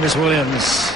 Miss Williams.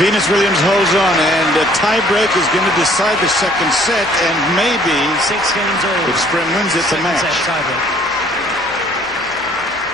Venus Williams holds on, and a tiebreak is going to decide the second set, and maybe six games old. If Sprem wins, it's a match.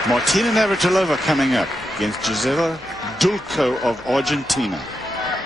Martina Navratilova coming up against Gisela Dulko of Argentina.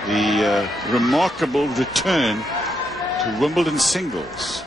The uh, remarkable return to Wimbledon singles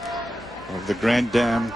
of the Grand Dame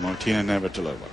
Martina Navratilova.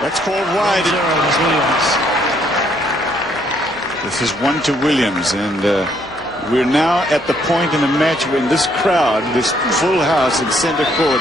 That's called wide. Williams. This is one to Williams, and uh, we're now at the point in the match when this crowd, this full house in center court,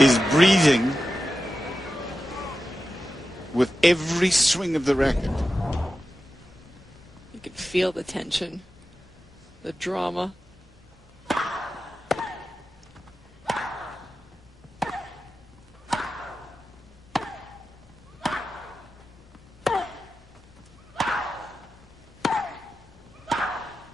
is breathing with every swing of the racket. You can feel the tension, the drama.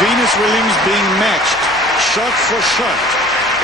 Venus Williams being matched shot for shot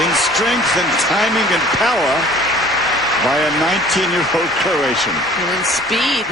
in strength and timing and power by a 19-year-old Croatian. And in speed.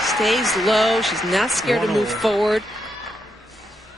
Stays low. She's not scared One to move over. forward.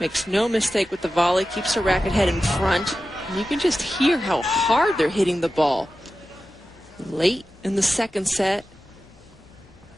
Makes no mistake with the volley. Keeps her racket head in front. And you can just hear how hard they're hitting the ball. Late in the second set.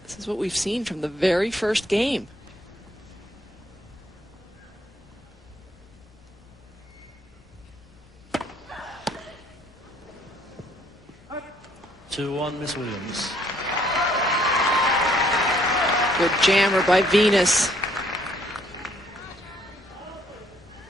This is what we've seen from the very first game. Two one, Miss Williams. Good jammer by Venus.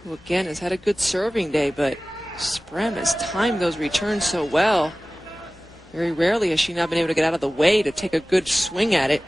Who again has had a good serving day, but Sprem has timed those returns so well. Very rarely has she not been able to get out of the way to take a good swing at it.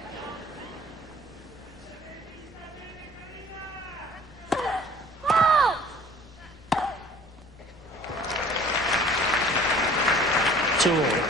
Two all.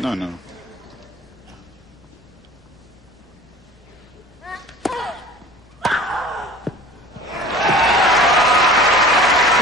No, no. And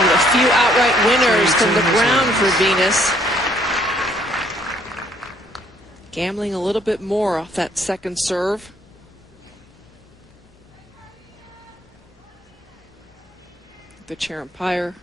a few outright winners from the ground for Venus. Gambling a little bit more off that second serve. The chair umpire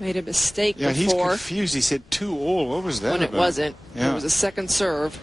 made a mistake yeah, before. he's confused. He said two all. What was that? When it about? wasn't. Yeah. It was a second serve.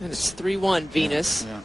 And it's 3 1 Venus. Yeah.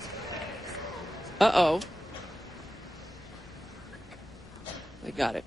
Uh oh. They got it.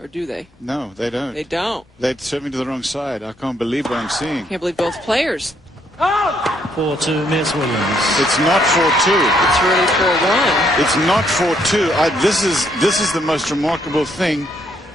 Or do they? No, they don't. They don't. They sent me to the wrong side. I can't believe what I'm seeing. Can't believe both players. 4 2, Miss Williams. It's not 4-2. It's really 4 1. It's not 4-2. I, this is this is the most remarkable thing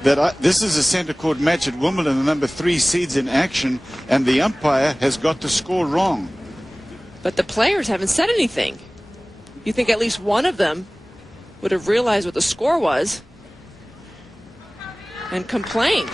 that I, this is a center court match at Wimbledon, the number three seeds in action, and the umpire has got the score wrong. But the players haven't said anything. You think at least one of them would have realized what the score was and complained.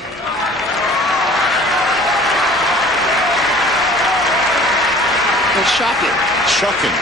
That's shocking. Shocking.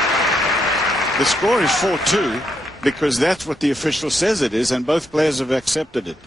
The score is 4-2 because that's what the official says it is, and both players have accepted it.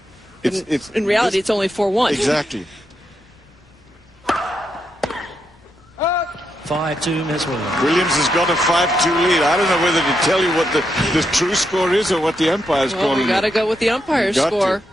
It's, in, it's, in reality, it's only 4 1. Exactly. 5 2, Miss Williams. Williams has got a 5-2 lead. I don't know whether to tell you what the, the true score is or what the umpire's well, calling we got to go with the umpire's score. To.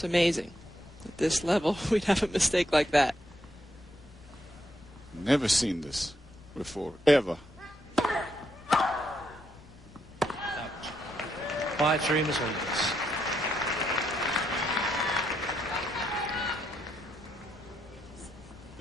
It's amazing. At this level, we'd have a mistake like that. Never seen this before, ever. 5 3, Miss Williams.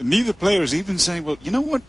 Neither player is even saying, well, you know what?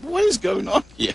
What is going on here?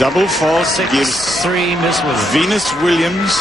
Double fault Six, gives three, Miss Williams. Venus Williams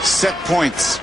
set points.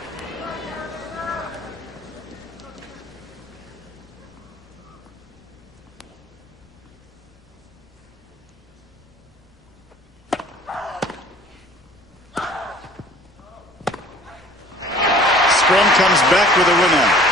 Sprem comes back with a winner.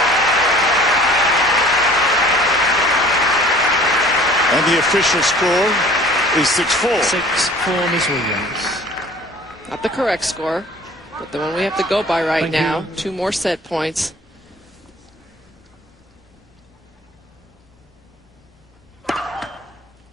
And the official score is 6-4. Six, four, Miss Williams. Not the correct score, but the one we have to go by right Thank now. you. Two more set points.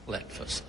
Let for serve.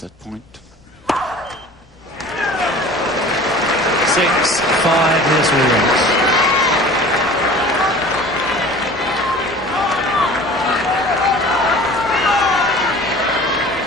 Set point. Six, five, Miss Williams.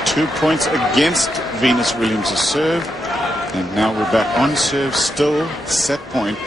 Two points against Venus Williams' serve. And now we're back on serve, still set point.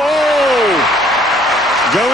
Oh!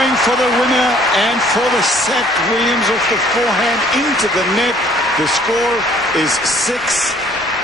Going for the winner and for the set. Williams off the forehand into the net. The score is 6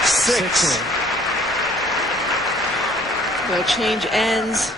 6. all. The change ends.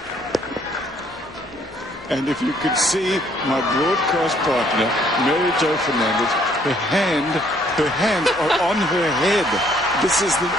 And if you could see my broadcast partner, Mary Joe Fernandez, her hand, her hands are on her head. This is the,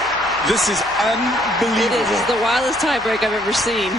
this is It unbelievable. is it's the wildest tiebreak I've ever seen.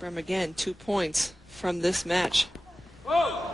Sprem again, two points from this match. Oh,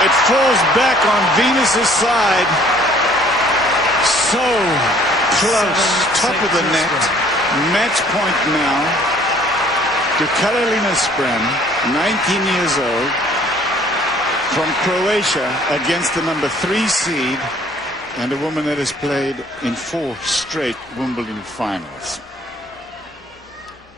it falls back on Venus's side. So close, Seven, top of the six, net. Match point now to Karolina Sprem, 19 years old, from Croatia against the number three seed and a woman that has played in four straight Wimbledon finals.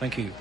Thank you.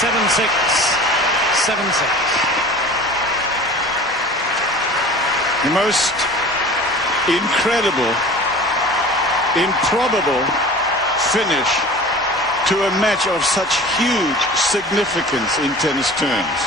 7 6. 7 6. The most incredible, improbable finish to a match of such huge significance in tennis terms.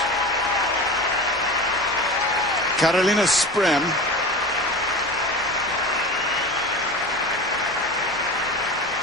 Karolina Sprem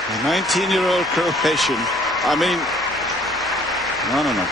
a 19-year-old Croatian. I mean, no, no, no.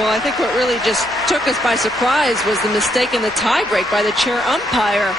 Well, I think what really just took us by surprise was the mistake in the tiebreak by the chair umpire.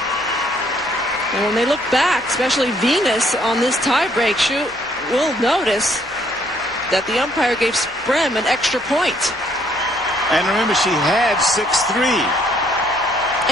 And when they look back, especially Venus on this tiebreak, she will notice that the umpire gave Sprem an extra point. And remember, she had 6-3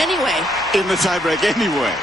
Anyway, in the tiebreak anyway.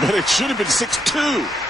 But it should have been 6-2.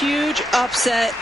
Huge upset.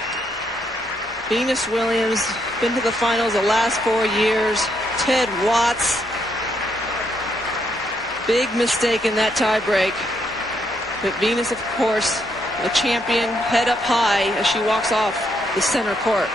Venus Williams been to the finals the last four years. Ted Watts. Big mistake in that tiebreak. But Venus, of course, a champion, head up high as she walks off the center court.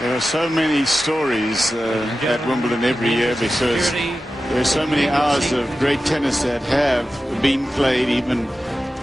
There are so many stories uh, at Wimbledon every year because there are so many hours of great tennis that have been played even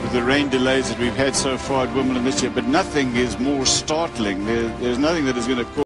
with the rain delays that we've had so far at Wimbledon this year, but nothing is more startling. There, there's nothing that is going to cause